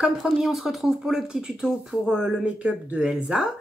comme promis, on se retrouve pour le petit tuto pour euh, le make-up de Elsa.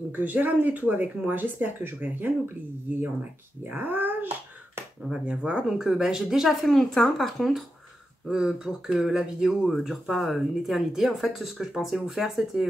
Donc euh, j'ai ramené tout avec moi, j'espère que j'aurai rien oublié en maquillage. On va bien voir. Donc euh, bah, j'ai déjà fait mon teint par contre, pour que la vidéo dure pas une éternité. En fait, ce que je pensais vous faire, c'était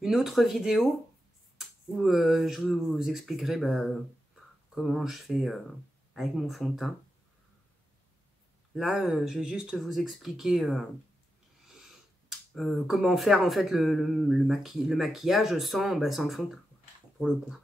une autre vidéo où je vous expliquerai bah, comment je fais avec mon fond de teint. Là, je vais juste vous expliquer euh, comment faire en fait le, maquillage sans, bah, sans le fond pour le coup.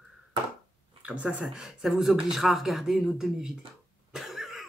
Comme ça, ça, ça vous obligera à regarder une autre de mes vidéos.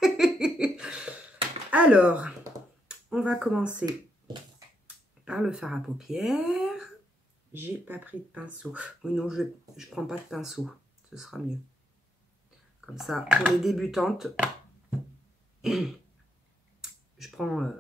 Alors, on va commencer par le fard à paupières. J'ai pas pris de pinceau. Oui, non, je ne prends pas de pinceau. Ce sera mieux. Comme ça, pour les débutantes, je prends euh,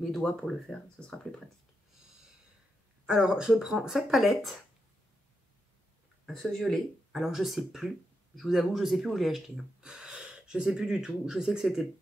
mes doigts pour le faire, ce sera plus pratique. Alors, je prends cette palette, ce violet. Alors, je sais plus, je vous avoue, je sais plus où je l'ai acheté. Hein. Je sais plus du tout. Je sais que c'était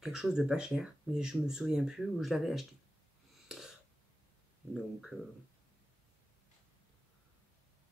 quelque chose de pas cher, mais je me souviens plus où je l'avais acheté. Donc, euh,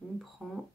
on prend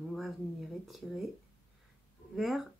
on va venir étirer vers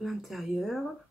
l'intérieur.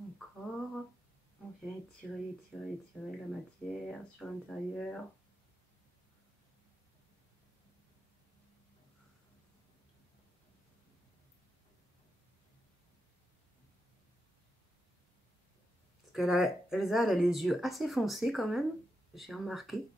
encore. On vient étirer, étirer, étirer la matière sur l'intérieur. Elsa, elle a les yeux assez foncés quand même, j'ai remarqué.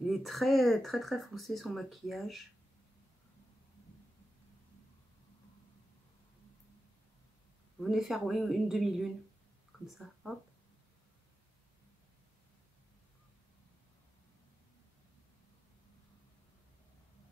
Il est très, très, très foncé son maquillage. Vous venez faire une demi-lune, comme ça, hop.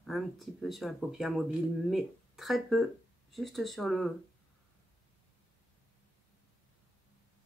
Un petit peu sur la paupière mobile, mais très peu, juste sur le,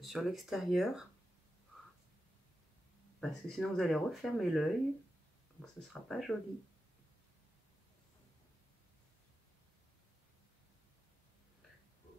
sur l'extérieur. Parce que sinon vous allez refermer l'œil. Donc ce sera pas joli.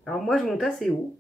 Alors moi je monte assez haut.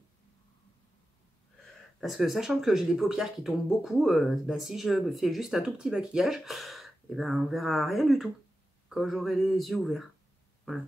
Parce que sachant que j'ai des paupières qui tombent beaucoup, euh, bah, si je me fais juste un tout petit maquillage, eh ben, on verra rien du tout quand j'aurai les yeux ouverts. Voilà.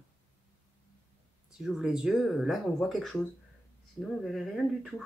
Si j'ouvre les yeux, euh, là on voit quelque chose. Sinon on verrait rien du tout.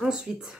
Ensuite,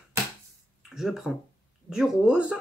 je prends du rose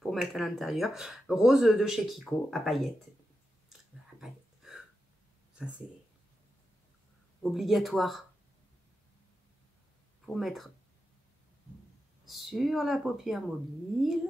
pour mettre à l'intérieur. Rose de chez Kiko à paillettes. Ça, c'est obligatoire pour mettre sur la paupière mobile.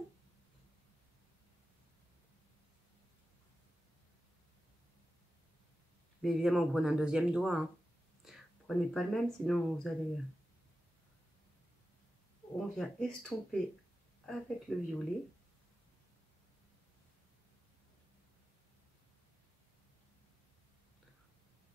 Mais évidemment, vous prenez un deuxième doigt. Hein. Prenez pas le même, sinon vous allez on vient estomper avec le violet.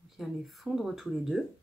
On vient les fondre tous les deux.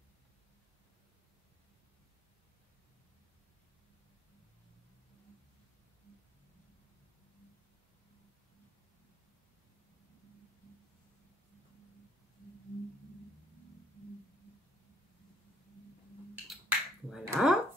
Voilà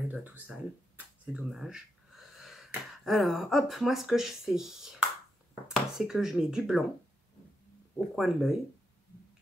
il doit tout sale. C'est dommage. Alors, hop, moi, ce que je fais, c'est que je mets du blanc au coin de l'œil,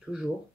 toujours.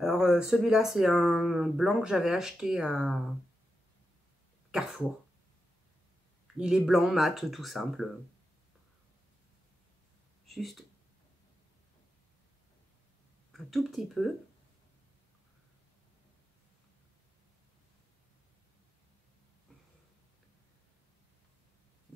Alors, euh, celui-là, c'est un blanc que j'avais acheté à Carrefour. Il est blanc, mat, tout simple. Juste un tout petit peu.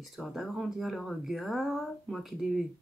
histoire d'agrandir le regard. Moi qui des,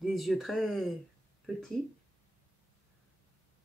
des yeux très petits,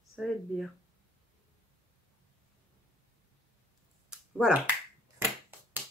ça va être bien. Voilà.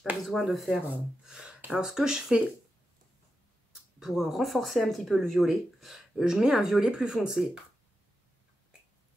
Pas besoin de faire... Euh, Alors, ce que je fais pour euh, renforcer un petit peu le violet, je mets un violet plus foncé.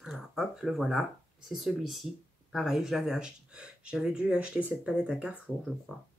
Alors, hop, le voilà. C'est celui-ci. Pareil, je l'avais acheté. J'avais dû acheter cette palette à Carrefour, je crois.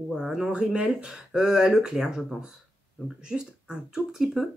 Ou à, non, Rimmel, euh, à Leclerc, je pense. Donc, juste un tout petit peu.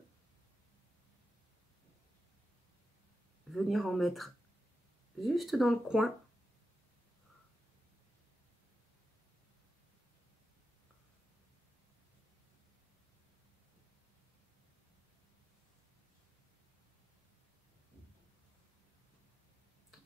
Venir en mettre juste dans le coin.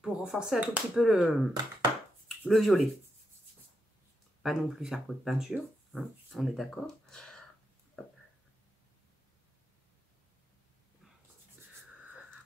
pour renforcer un tout petit peu le, le violet. Pas non plus faire trop de peinture, hein, on est d'accord.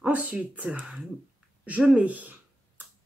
Ensuite, je mets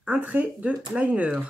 un trait de liner.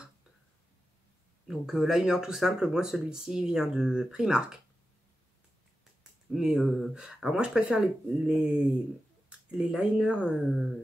Donc, euh, liner tout simple, moi celui-ci vient de Primark. Mais, euh, alors moi je préfère les, les, les liners, euh,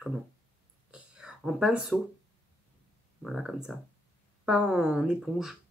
comment? En pinceau. Voilà, comme ça. Pas en éponge.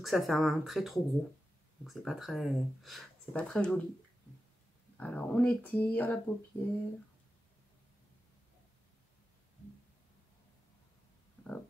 Que ça fait un trait trop gros. Donc c'est pas très c'est pas très joli. Alors on étire la paupière. Hop.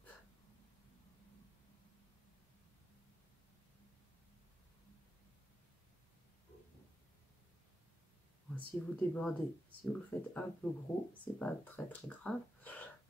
Si vous débordez, si vous le faites un peu gros, c'est pas très très grave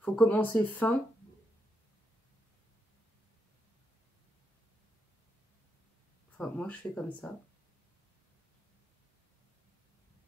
faut commencer fin. Enfin, moi, je fais comme ça.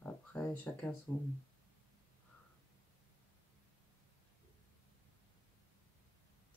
Après, chacun son...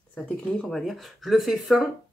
Sa technique, on va dire. Je le fais fin.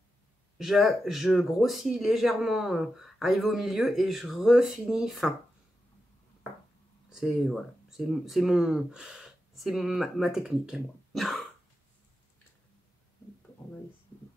Je, je grossis légèrement, euh, arrive au milieu et je refinis fin. C'est voilà, c'est mon c'est ma, technique à moi. On va essayer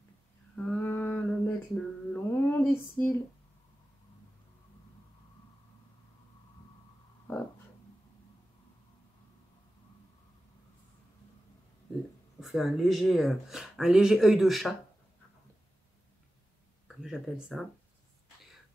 de le mettre le long des cils. Hop. On fait un léger, euh, un léger œil de chat. Comme j'appelle ça.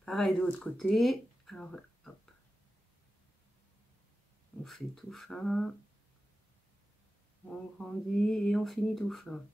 Pareil de l'autre côté. Alors, hop. On fait tout fin on grandit et on finit tout fin.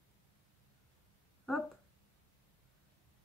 Hop.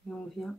Et on vient.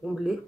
Combler.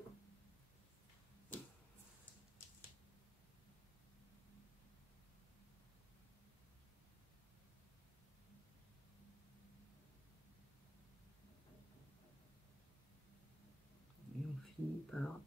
par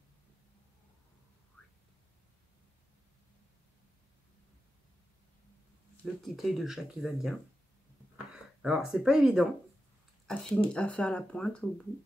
petit œil de chat qui va bien. Alors, c'est pas évident à, à faire la pointe au bout,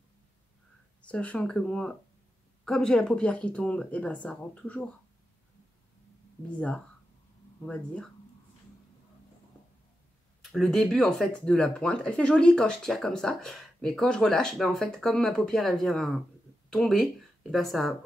sachant que moi, comme j'ai la paupière qui tombe, et eh ben ça rend toujours bizarre, on va dire. Le début, en fait, de la pointe, elle fait jolie quand je tire comme ça, mais quand je relâche, ben en fait, comme ma paupière, elle vient tomber, et ben ça,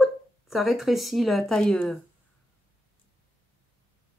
ça rétrécit la taille. Euh.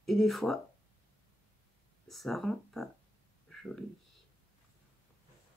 et des fois, ça rend pas joli.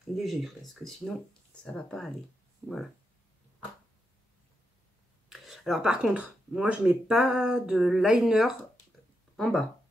Léger, parce que sinon, ça va pas aller. Voilà. Alors par contre, moi je mets pas de liner en bas.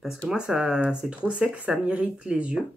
Parce que moi, ça c'est trop sec, ça m'irrite les yeux.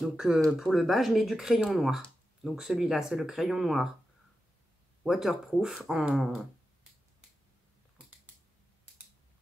Donc euh, pour le bas, je mets du crayon noir. Donc celui-là, c'est le crayon noir waterproof en,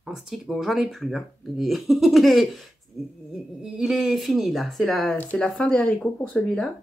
en stick. Bon, j'en ai plus. Hein. Il, est, fini là. C'est la, la fin des haricots pour celui-là.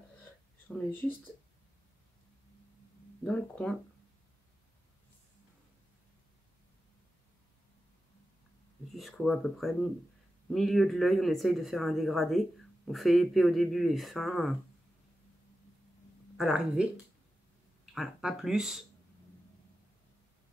J'en ai juste dans le coin. Jusqu'au à peu près milieu de l'œil. On essaye de faire un dégradé. On fait épais au début et fin à l'arrivée. Voilà, pas plus.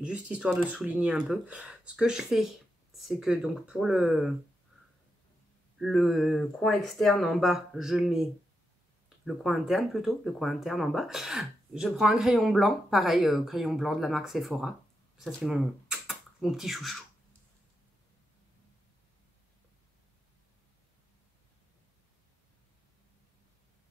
Juste histoire de souligner un peu. Ce que je fais, c'est que donc pour le, coin externe en bas, je mets le coin interne plutôt, le coin interne en bas. Je prends un crayon blanc, pareil, euh, crayon blanc de la marque Sephora. Ça, c'est mon, mon petit chouchou.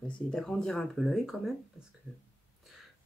Va essayer d'agrandir un peu l'œil quand même, parce que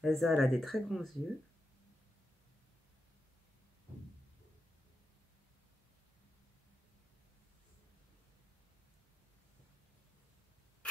Elsa, elle a des très grands yeux.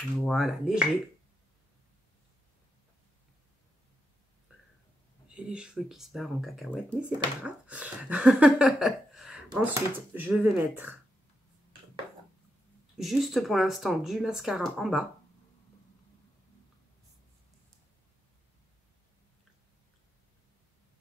Voilà, léger. J'ai les cheveux qui se barrent en cacahuète, mais c'est pas grave. Ensuite, je vais mettre juste pour l'instant du mascara en bas.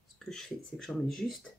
Ce que je fais, c'est que j'en mets juste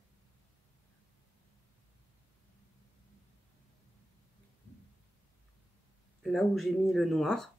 là où j'ai mis le noir.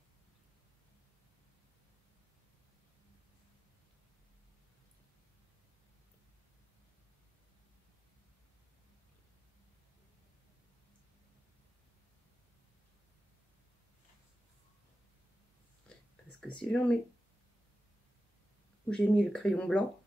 Parce que si j'en mets où j'ai mis le crayon blanc,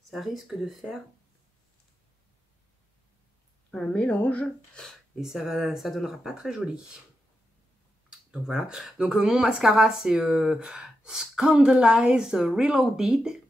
ça risque de faire un mélange et ça va, ça donnera pas très joli. Donc voilà. Donc euh, mon mascara c'est euh, Scandalize Reloaded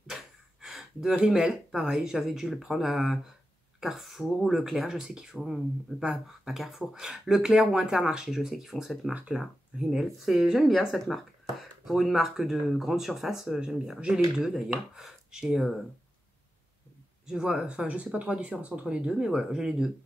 de Rimmel. Pareil, j'avais dû le prendre à Carrefour ou Leclerc. Je sais qu'ils font pas, pas Carrefour, Leclerc ou Intermarché. Je sais qu'ils font cette marque là, Rimmel. C'est j'aime bien cette marque. Pour une marque de grande surface, euh, j'aime bien. J'ai les deux d'ailleurs. J'ai je vois, enfin je sais pas trop la différence entre les deux, mais voilà, j'ai les deux.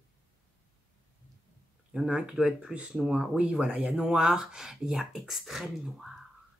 Il y en a un qui doit être plus noir. Oui, voilà, il y a noir il y a extrême noir.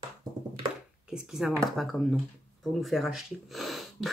Qu'est-ce qu'ils inventent pas comme nom pour nous faire acheter?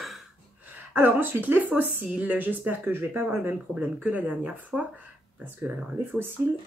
Alors ensuite, les fossiles. J'espère que je ne vais pas avoir le même problème que la dernière fois. Parce que, alors, les fossiles...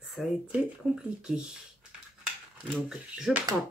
Ça a été compliqué. Donc, je prends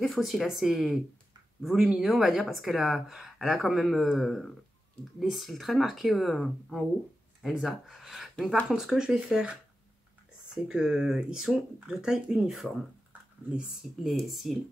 les fossiles assez volumineux, on va dire, parce qu'elle a, elle a quand même euh, les cils très marqués euh, en haut, Elsa. Donc par contre, ce que je vais faire, c'est que ils sont de taille uniforme, les, cils.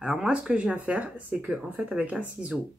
Alors moi, ce que je viens faire, c'est que en fait, avec un ciseau,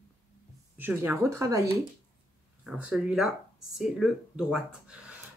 je viens retravailler. Alors celui-là, c'est le droite.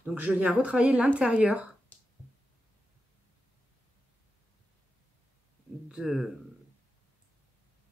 Donc je viens retravailler l'intérieur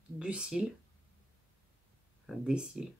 du cil, cils,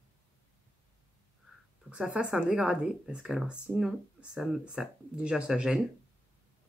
pour que ça fasse un dégradé, parce que alors sinon, ça, ça, déjà ça gêne,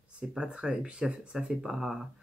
c'est pas très, et puis ça, ça fait pas,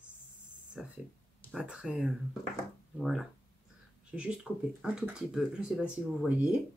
ça fait pas très, euh, voilà. J'ai juste coupé un tout petit peu, je sais pas si vous voyez,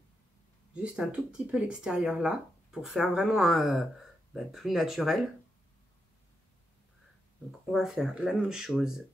juste un tout petit peu l'extérieur là, pour faire vraiment un euh, bah, plus naturel. Donc on va faire la même chose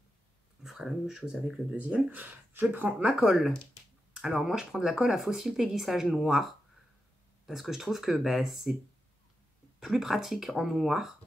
on fera la même chose avec le deuxième. Je prends ma colle. Alors moi, je prends de la colle à fossile péguissage noir. Parce que je trouve que ben, c'est plus pratique en noir.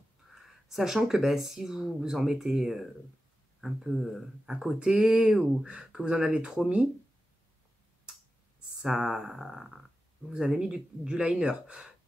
Sachant que ben, si vous, en mettez euh, un peu euh, à côté ou que vous en avez trop mis, ça, vous avez mis du, liner.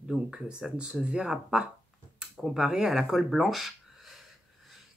Donc euh, ça ne se verra pas comparé à la colle blanche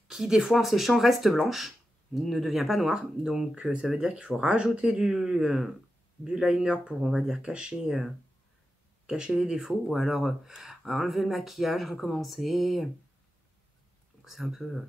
qui des fois en séchant reste blanche ne devient pas noir. Donc, euh, ça veut dire qu'il faut rajouter du, euh, liner pour, on va dire, cacher, euh, cacher les défauts. Ou alors, enlever le maquillage, recommencer. C'est un peu,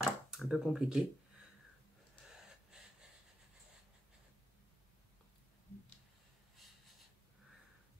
un peu compliqué.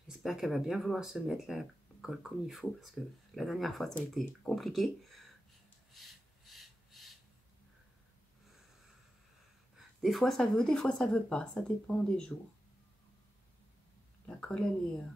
J'espère qu'elle va bien vouloir se mettre la colle comme il faut. Parce que la dernière fois, ça a été compliqué. Des fois ça veut, des fois ça veut pas. Ça dépend des jours. La colle, elle est... Euh,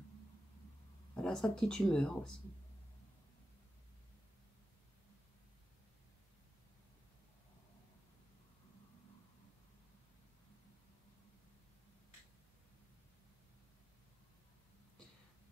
elle a sa petite humeur aussi.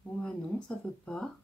Bon ben non, ça veut pas.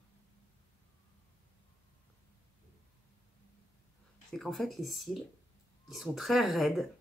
C'est qu'en fait les cils, ils sont très raides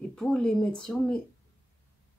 et pour les mettre sur, mes,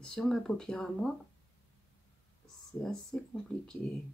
sur ma paupière à moi, c'est assez compliqué.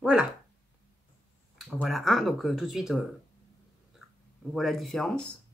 Voilà. Voilà un, donc euh, tout de suite, euh, on voit la différence.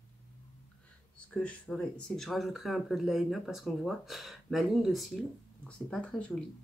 Que je ferai, c'est que je rajouterai un peu de liner parce qu'on voit ma ligne de cils. Donc, c'est pas très joli.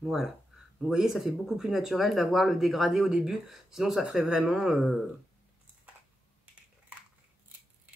Voilà. Vous voyez, ça fait beaucoup plus naturel d'avoir le dégradé au début. Sinon, ça ferait vraiment euh,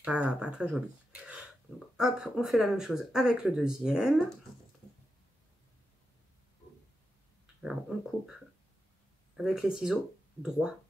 pas, pas, très joli. Donc, hop, on fait la même chose avec le deuxième. Alors, on coupe avec les ciseaux droits,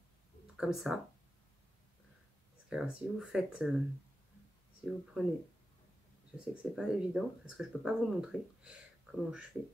comme ça. Alors, si vous faites, euh, si vous prenez, je sais que c'est pas évident, parce que je peux pas vous montrer comment je fais.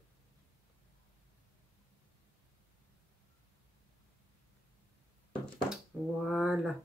Voilà.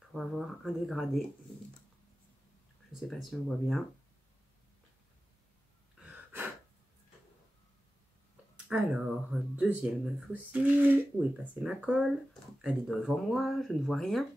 Pour avoir un dégradé. Je sais pas si on voit bien. Alors, deuxième fossile. Où est passée ma colle? Elle est devant moi, je ne vois rien.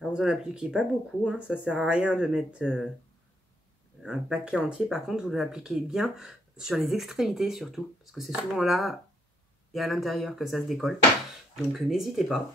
Alors, vous en appliquez pas beaucoup. Hein. Ça sert à rien de mettre... Euh, un paquet entier. Par contre, vous l'appliquez bien sur les extrémités surtout, parce que c'est souvent là et à l'intérieur que ça se décolle. Donc, n'hésitez pas.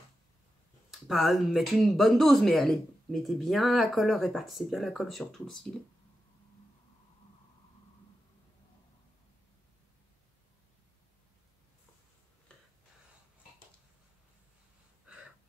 Pas mettre une bonne dose, mais allez, mettez bien la colle, répartissez bien la colle sur tout le cil.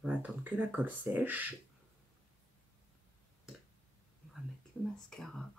On va attendre que la colle sèche. Mascara.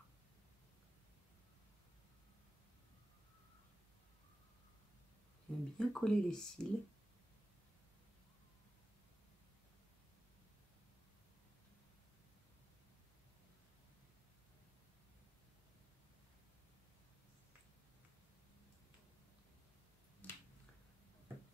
bien coller les cils.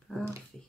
Parfait.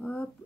Hop,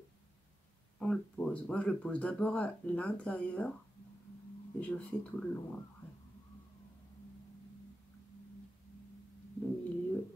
on le pose. Moi, je le pose d'abord à l'intérieur et je fais tout le long après. Le milieu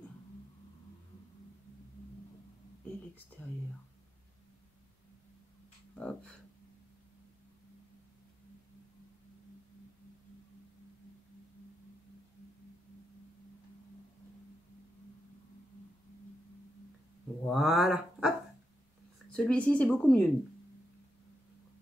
et l'extérieur. Hop. Voilà. Hop. Celui-ci, c'est beaucoup mieux.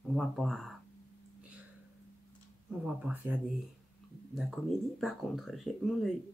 On va pas va pas faire des, de la comédie. Par contre, j'ai mon œil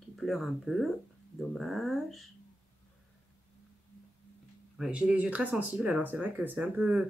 qui pleure un peu. Dommage. j'ai les yeux très sensibles, alors c'est vrai que c'est un peu...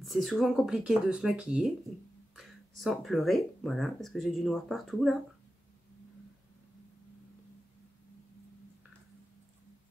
C'est souvent compliqué de se maquiller sans pleurer. Voilà, parce que j'ai du noir partout, là.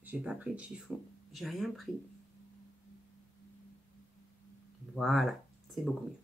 J'ai pas pris de chiffon. J'ai rien pris. Voilà, c'est beaucoup mieux.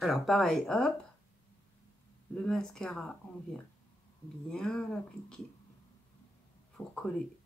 Alors, pareil, hop, le mascara, on vient bien l'appliquer pour coller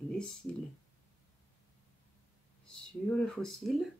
les cils sur le faux cil.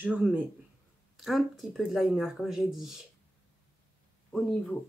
Je remets un petit peu de liner, comme j'ai dit, au niveau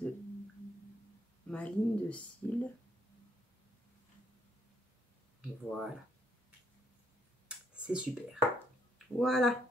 de ma ligne de cils. Voilà. C'est super. Voilà.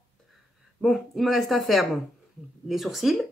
Bon, il me reste à faire les sourcils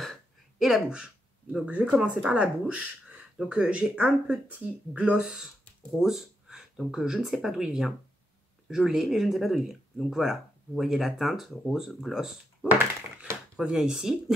et la bouche. Donc, je vais commencer par la bouche. Donc, euh, j'ai un petit gloss rose donc, euh, je ne sais pas d'où il vient. Je l'ai, mais je ne sais pas d'où il vient. Donc, voilà. Vous voyez la teinte rose, gloss. reviens ici.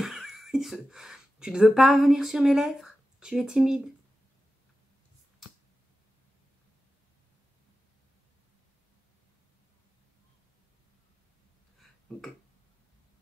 tu ne veux pas venir sur mes lèvres? Tu es timide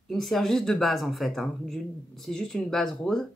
il me sert juste de base en fait. Hein. C'est juste une base rose.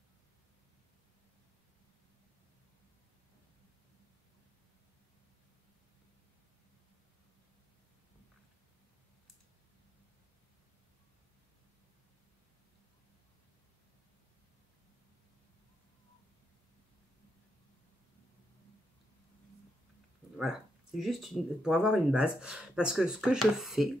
Voilà, c'est juste pour avoir une base. Parce que ce que je fais,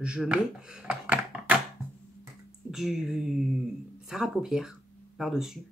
je mets du fard à paupières par-dessus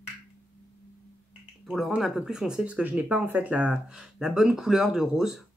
pour le rendre un peu plus foncé parce que je n'ai pas en fait la, bonne couleur de rose.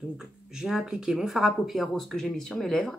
Donc, j'ai appliqué mon fard à paupières rose que j'ai mis sur mes lèvres.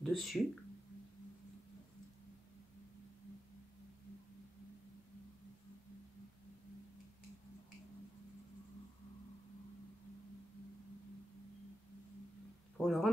Dessus.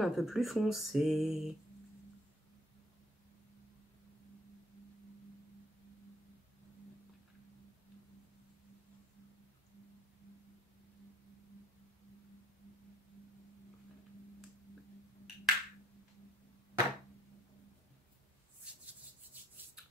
Un peu plus foncé.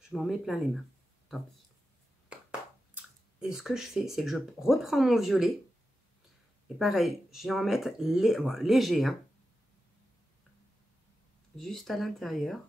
je m'en mets plein les mains. Tant pis. Et ce que je fais, c'est que je reprends mon violet. Et pareil, je vais en mettre léger. Hein, juste à l'intérieur.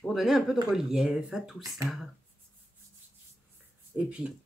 Pour donner un peu de relief à tout ça. Et puis,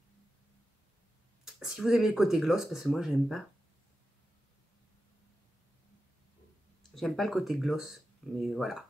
si vous aimez le côté gloss, parce que moi, j'aime pas. J'aime pas le côté gloss, mais voilà.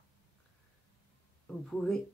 Vous pouvez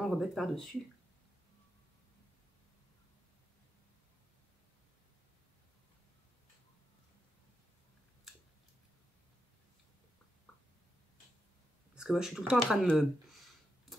en par-dessus. Parce que moi, je suis tout le temps en train de me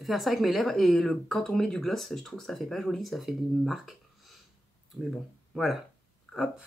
faire ça avec mes lèvres. Et le, quand on met du gloss, je trouve que ça fait pas joli, ça fait des marques. Mais bon, voilà. Hop.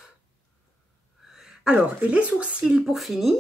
Alors, et les sourcils pour finir?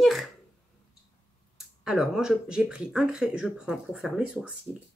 Alors, moi, j'ai pris un crayon, je prends pour faire mes sourcils,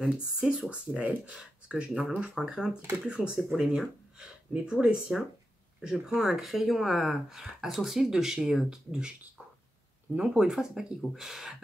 même ses sourcils à elle, parce que normalement, je prends un crayon un petit peu plus foncé pour les miens. Mais pour les siens, je prends un crayon à, sourcils de chez, euh, de chez Kiko. Non, pour une fois, c'est pas Kiko.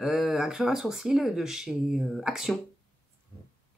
Euh, un crayon à sourcils de chez euh, Action.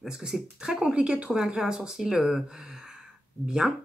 Parce que c'est très compliqué de trouver un crayon à sourcils bien.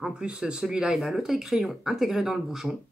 En plus, celui-là, il a le taille crayon intégré dans le bouchon.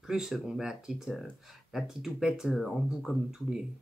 Plus bon, bah, la, petite, la petite toupette en bout comme tous les,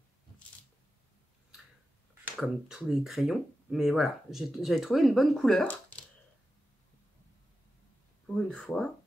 comme tous les crayons. Mais voilà, j'avais trouvé une bonne couleur. Pour une fois.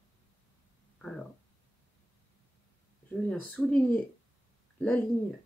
Alors, je viens souligner la ligne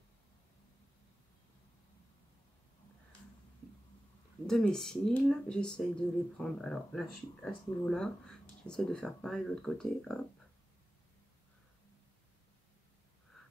de mes cils. J'essaye de les prendre. Alors là, je suis à ce niveau-là. J'essaie de faire pareil de l'autre côté.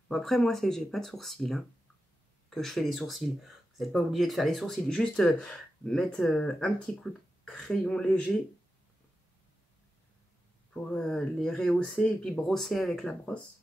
Bon, après, moi, c'est que j'ai pas de sourcils. Hein, que je fais les sourcils. N'êtes pas obligé de faire les sourcils. Juste euh, mettre euh, un petit coup de crayon léger pour euh, les rehausser et puis brosser avec la brosse.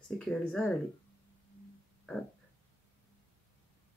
c'est que Elsa, elle est...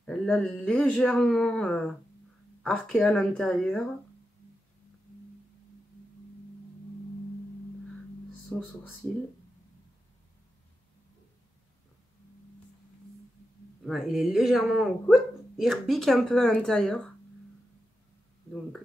Elle l'a légèrement arqué à l'intérieur. Son sourcil. il est légèrement... Il rebique un peu à l'intérieur. Donc,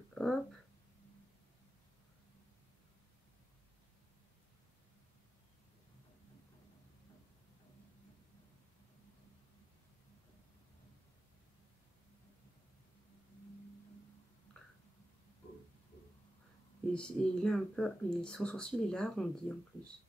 hop. il est un peu, son sourcil il est arrondi en plus.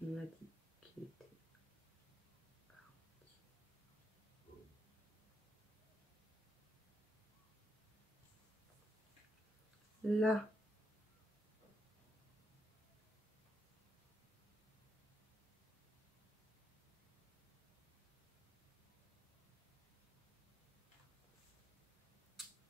Il m'a dit qu'il était là.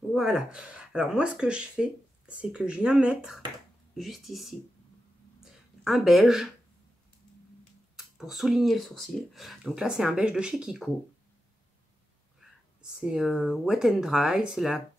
Voilà. Alors moi, ce que je fais, c'est que je viens mettre juste ici un beige pour souligner le sourcil. Donc là, c'est un beige de chez Kiko. C'est euh, Wet and Dry, c'est la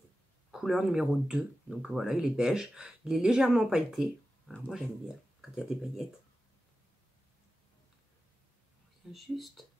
couleur numéro 2. Donc voilà, il est beige. Il est légèrement pailleté. Alors moi, j'aime bien quand il y a des paillettes. Juste,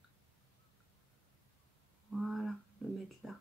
voilà, le mettre là.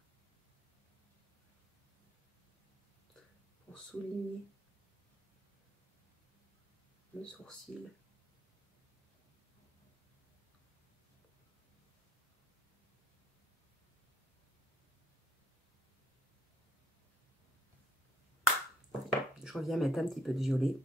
Pour souligner le sourcil. Je reviens mettre un petit peu de violet.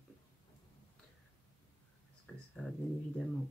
Parce que ça, bien évidemment,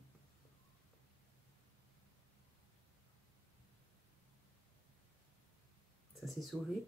ça s'est sauvé.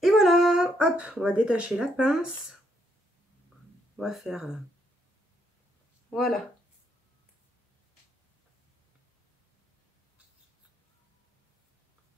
Et voilà, hop, on va détacher la pince. On va faire, euh, voilà.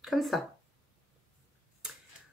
Comme ça.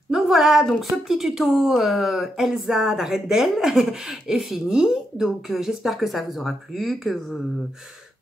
Donc voilà, donc ce petit tuto euh, Elsa d'Arendelle est fini. Donc euh, j'espère que ça vous aura plu, que, vous,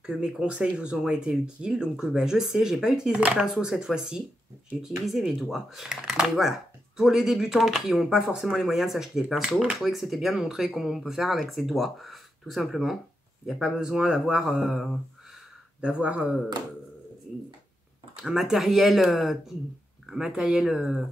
que mes conseils vous ont été utiles. Donc ben, je sais, j'ai pas utilisé le pinceau cette fois-ci. J'ai utilisé mes doigts. Mais voilà, pour les débutants qui n'ont pas forcément les moyens de s'acheter des pinceaux, je trouvais que c'était bien de montrer comment on peut faire avec ses doigts, tout simplement. Il n'y a pas besoin d'avoir euh, d'avoir euh, un matériel, euh, matériel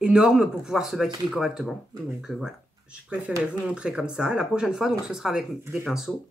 énorme pour pouvoir se maquiller correctement. Donc voilà, je préférais vous montrer comme ça. La prochaine fois, donc ce sera avec des pinceaux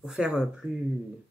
pour faire plus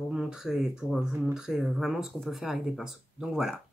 pour, montrer, pour vous montrer vraiment ce qu'on peut faire avec des pinceaux. Donc voilà.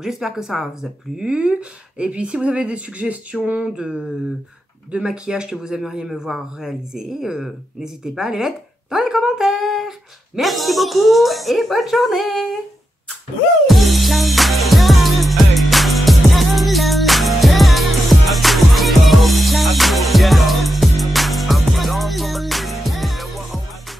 J'espère que ça vous a plu. Et puis si vous avez des suggestions de, maquillage que vous aimeriez me voir réaliser, euh, n'hésitez pas à les mettre dans les commentaires. Merci beaucoup et bonne journée